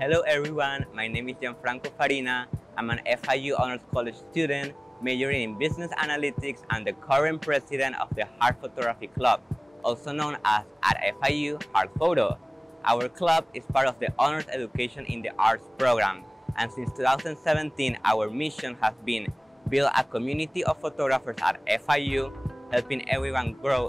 Hello everyone, my name is Gianfranco Farina. I'm an FIU Honors College student majoring in Business Analytics and the current president of the Heart Photography Club, also known as at FIU Heart Photo. Our club is part of the Honors Education in the Arts program, and since 2017, our mission has been build a community of photographers at FIU, helping everyone grow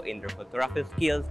in their photography skills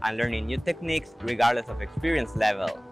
and learning new techniques regardless of experience level.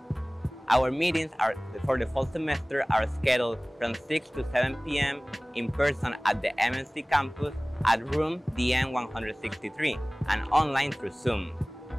Our meetings are for the fall semester are scheduled from 6 to 7 p.m. in person at the MMC campus at room DM163 and online through Zoom.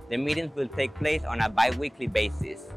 The meetings will take place on a bi-weekly basis.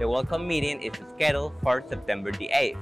The welcome meeting is scheduled for September the 8th.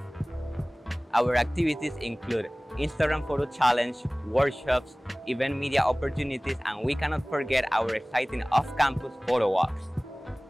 Our activities include Instagram photo challenge, workshops, event media opportunities, and we cannot forget our exciting off-campus photo walks.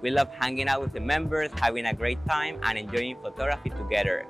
We love hanging out with the members, having a great time, and enjoying photography together.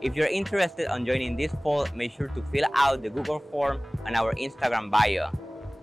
If you're interested on joining this fall, make sure to fill out the Google form on our Instagram bio.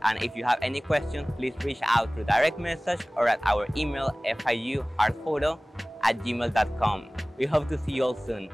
And if you have any questions, please reach out through direct message or at our email fiuheartphoto at gmail.com. We hope to see you all soon.